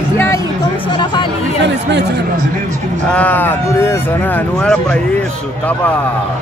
E aí, como o senhor avalia? Infelizmente, né? Ah, dureza, né? Não era pra isso. Tava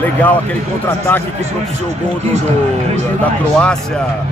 legal aquele contra-ataque que propiciou o gol do, do, da Croácia.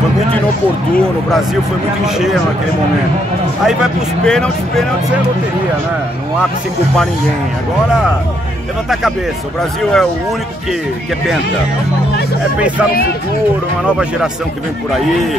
Foi muito inoportuno. O Brasil foi muito ingênuo naquele momento. Aí vai pros pênaltis, pênaltis é loteria, né? Não há que se culpar ninguém. Agora, levantar a cabeça. O Brasil é o único que, que é penta. É pensar no futuro, uma nova geração que vem por aí.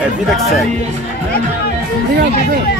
É vida que segue. Obrigado.